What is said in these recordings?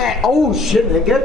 de... Oh, shit, nigga.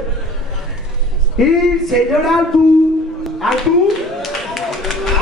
Y señor Altu. Altu.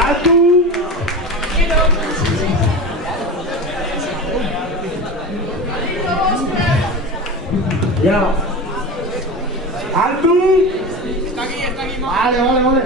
Altu. Ya. Altu. Está aquí, está aquí, Vale, vale, vale.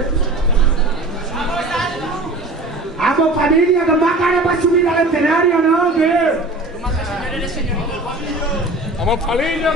Vamos familia, con más ganas para subir al escenario, ¿no? ¿Qué? Vamos, palillo.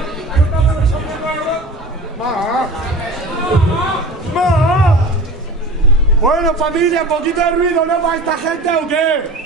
Bueno, familia, poquito de ruido, ¿no? Para esta gente o qué?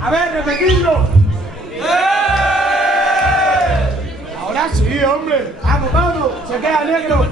A ver, repetidlo. Ahora sí, hombre. Vamos, vamos. Se queda negro.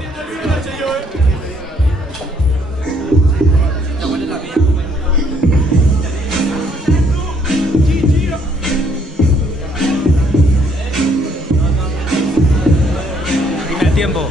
Tiempo.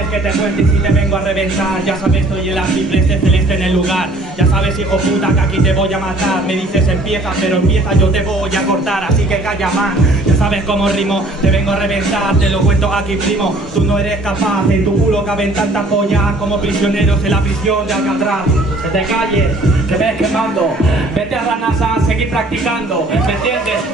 Quieres que te cuente si te vengo a reventar? Ya sabes, estoy el arcipreste celeste en el lugar. Ya sabes, hijo puta, que aquí te voy a matar. Me dices empieza, pero empieza, yo te voy a cortar. Así que calla más. Ya sabes cómo rimo, te vengo a reventar. Te lo cuento aquí, primo. Tú no eres capaz, en tu culo caben tantas pollas como prisioneros en la prisión de Alcatraz. Que te calles, que ves quemando. Vete a la NASA a seguir practicando. ¿Me entiendes?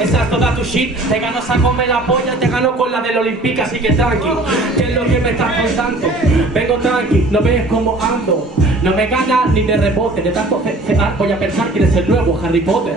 Esa es toda tu shit. Te gano a comer la polla, te gano con la del Olímpica, así que tranqui. ¿Qué es lo que me estás contando? Vengo tranqui, no ves cómo ando. No me gana ni de rebote, de tanto cenar voy a pensar que eres el nuevo Harry Potter.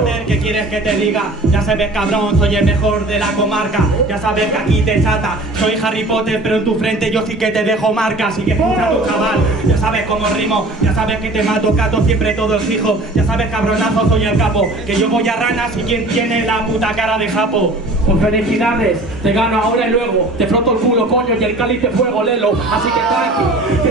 Potter, ¿qué quieres que te diga? Ya sabes, cabrón, soy el mejor de la comarca. Ya sabes que aquí te chata. Soy Harry Potter, pero en tu frente yo sí que te dejo marca. Así que escucha tu chaval. Ya sabes cómo rimo. Ya sabes que te mato, cato siempre todos hijos. Ya sabes, cabronazo, soy el capo. Que yo voy a ranas y quien tiene la puta cara de japo. Pues felicidades, te gano ahora y luego. Te froto el culo, coño, y el cáliz de fuego, lelo Así que tranqui, ¿qué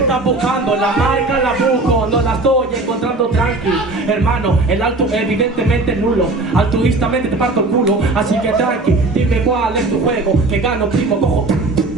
estás buscando? La marca la busco, no la estoy encontrando tranqui. Hermano, el alto evidentemente nulo. Altruistamente te parto el culo. Así que tranqui, dime cuál es tu juego. Que gano, primo, cojo,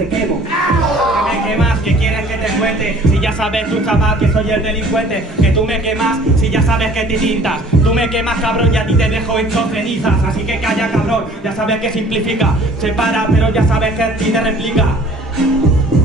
que me quemas, que quieres que te cuente Si ya sabes tú chaval que soy el delincuente. Que tú me quemas, si ya sabes que te tintas Tú me quemas cabrón y a ti te dejo hecho cenizas. Así que calla cabrón, ya sabes que simplifica. Se para pero ya sabes que a ti te replica.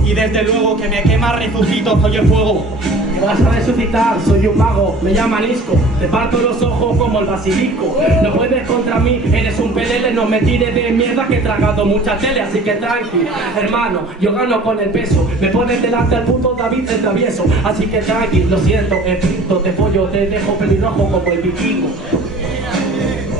Y desde luego que me quema resucito, soy el fuego vas a resucitar, soy un mago, me llaman Isco Te parto los ojos como el basilisco No puedes contra mí, eres un pelele. No me tires de mierda que he tragado mucha tele. Así que tranqui, hermano, yo gano con el peso. Me pones delante al puto David el travieso. Así que tranqui, lo siento, espíritu te pollo Te dejo pelirrojo como el vikingo.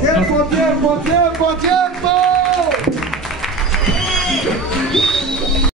Tiempo, tiempo, tiempo, tiempo.